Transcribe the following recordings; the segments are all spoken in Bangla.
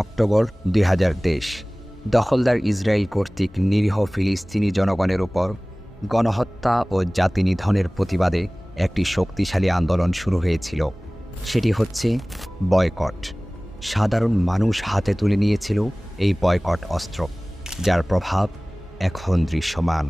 অক্টোবর দুই হাজার তেইশ। দখলদার ইসরায়েল কর্তৃক নিরীহ ফিলিস্তিনি জনগণের উপর গণহত্যা ও জাতি নিধনের প্রতিবাদে একটি শক্তিশালী আন্দোলন শুরু হয়েছিল। সেটি হচ্ছে বয়কট। সাধারণ মানুষ হাতে তুলে নিয়েছিল এই বয়কট অস্ত্র, যার প্রভাব এখন দৃশ্যমান।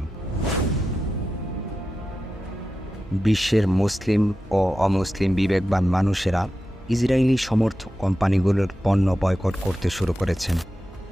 বিশ্বের মুসলিম ও অমুসলিম বিবেকবান মানুষেরা ইসরায়েলি সমর্থক কোম্পানিগুলোর পণ্য বয়কট করতে শুরু করেছেন।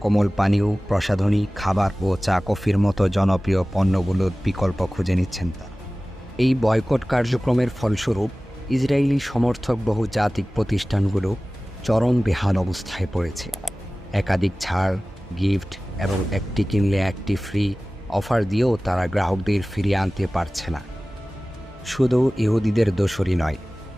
কোমল পানীয়, প্রসাধনী, খাবার ও চা কফির মতো জনপ্রিয় পণ্যগুলোর বিকল্প খুঁজে নিচ্ছেন তারা। এই বয়কট কার্যক্রমের ফলস্বরূপ ইসরায়েলি সমর্থক বহু জাতিক প্রতিষ্ঠানগুলো চরম বেহাল অবস্থায় পড়েছে। একাধিক ছাড়, গিফট এবং একটি কিনলে একটি ফ্রি অফার দিয়েও তারা গ্রাহকদের ফিরিয়ে আনতে পারছে না। শুধু ইহুদিদের দোষরই নয়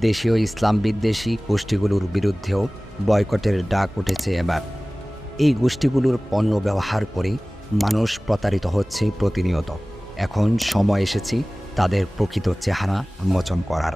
দেশীয় ইসলাম বিদ্বেষী গোষ্ঠীগুলোর বিরুদ্ধেও বয়কটের ডাক উঠেছে এবার। এই গোষ্ঠীগুলোর পণ্য ব্যবহার করে মানুষ প্রতারিত হচ্ছে প্রতিনিয়ত। এখন সময় এসেছে তাদের প্রকৃত চেহারা উন্মোচন করার।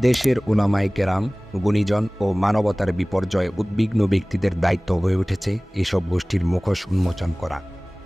দেশের উলামাই কেরাম, গুণীজন ও মানবতার বিপর্যয়ে উদ্বিগ্ন ব্যক্তিদের দায়িত্ব হয়ে উঠেছে এসব গোষ্ঠীর মুখোশ উন্মোচন করা।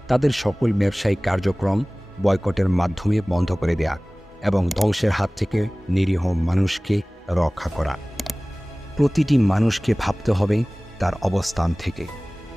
তাদের সকল ব্যবসায়িক কার্যক্রম বয়কটের মাধ্যমে বন্ধ করে দেয়া। এবং ধ্বংসের হাত থেকে নিরীহ মানুষকে রক্ষা করা। প্রতিটি মানুষকে ভাবতে হবে তার অবস্থান থেকে।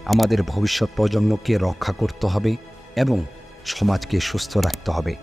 আমাদের ভবিষ্যৎ প্রজন্মকে রক্ষা করতে হবে এবং সমাজকে সুস্থ রাখতে হবে।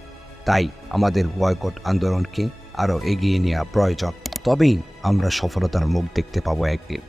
তাই আমাদের বয়কট আন্দোলনকে আরও এগিয়ে নেওয়া প্রয়োজন। তবেই আমরা সফলতার মুখ দেখতে পাবো একদিন।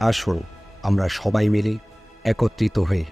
আসল আমরা সবাই মিলে একত্রিত হয়ে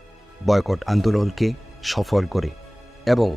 বয়কট আন্দোলনকে সফল করে এবং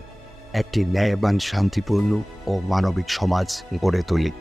একটি ন্যায়বান, শান্তিপূর্ণ ও মানবিক সমাজ গড়ে তুলি।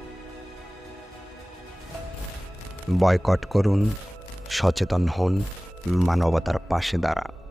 বয়কট করুন, সচেতন হন, মানবতার পাশে দাঁড়ান।